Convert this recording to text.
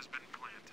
has been planted.